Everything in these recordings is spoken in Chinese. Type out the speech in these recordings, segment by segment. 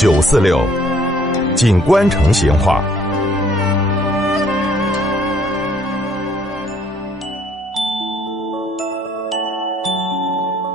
九四六，锦官城闲话。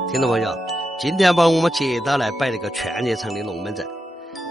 听到没有？今天把我们接到来摆那个劝业场的龙门阵。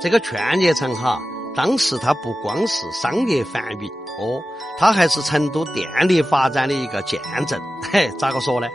这个劝业场哈，当时它不光是商业繁荣哦，它还是成都电力发展的一个见证。嘿，咋个说呢？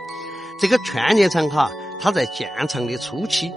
这个劝业场哈，它在建成的初期，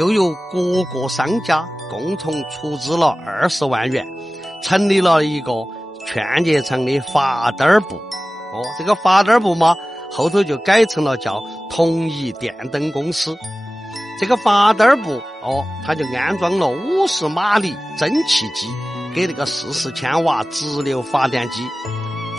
就由各个商家共同出资了二十万元，成立了一个劝业场的发灯部。哦，这个发灯部嘛。后头就改成了叫同一电灯公司。这个发灯部哦，他就安装了五十马力蒸汽机，给那个四十千瓦直流发电机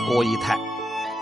各一台。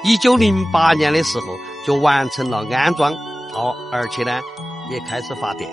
一九零八年的时候就完成了安装哦，而且呢也开始发电。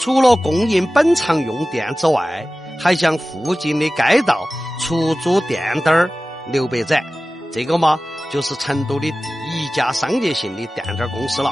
除了供应本厂用电之外，还向附近的街道出租电灯儿六百盏。这个嘛。就是成都的第一家商业性的电灯公司了。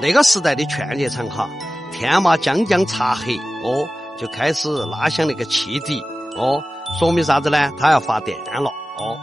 那个时代的劝业场哈，天嘛将将擦黑哦，就开始拉响那个汽笛哦，说明啥子呢？他要发电了哦。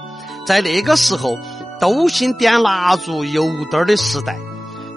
在那个时候，都兴点蜡烛、油灯的时代，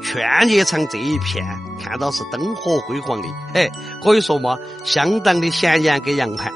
劝业场这一片看到是灯火辉煌的，嘿，可以说嘛，相当的显眼跟洋盘。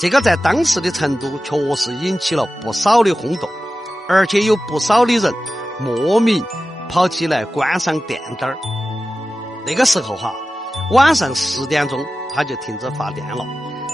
这个在当时的成都确实引起了不少的轰动。而且有不少的人莫名跑起来观赏电灯儿。那个时候哈，晚上十点钟他就停止发电了。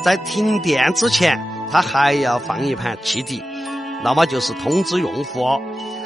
在停电之前，他还要放一盘汽笛，那么就是通知用户。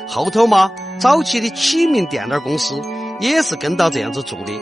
后头嘛，早期的启明电灯公司也是跟到这样子做的。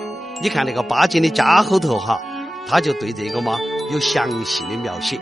你看那个八斤的家后头哈，他就对这个嘛有详细的描写。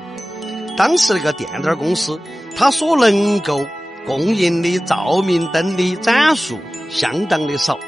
当时那个电灯公司，他所能够供应的照明灯的盏数相当的少，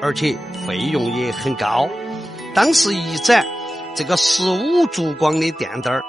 而且费用也很高。当时一盏这个十五烛光的电灯，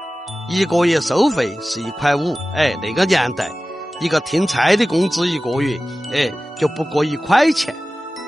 一个月收费是一块五。哎，那个年代，一个听差的工资一个月，哎，就不过一块钱。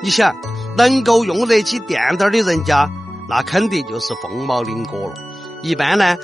你想，能够用得起电灯的人家，那肯定就是凤毛麟角了。一般呢，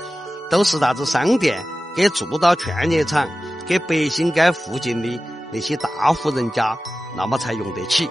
都是啥子商店给住到劝业场。给北新街附近的那些大户人家，那么才用得起。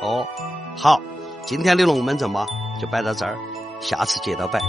哦，好，今天的龙门阵嘛，就摆到这儿，下次接着摆。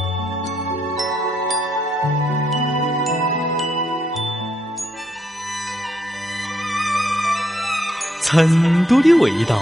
成都的味道，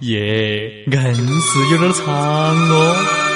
耶，硬是有点长哦。